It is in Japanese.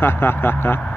ハハハハ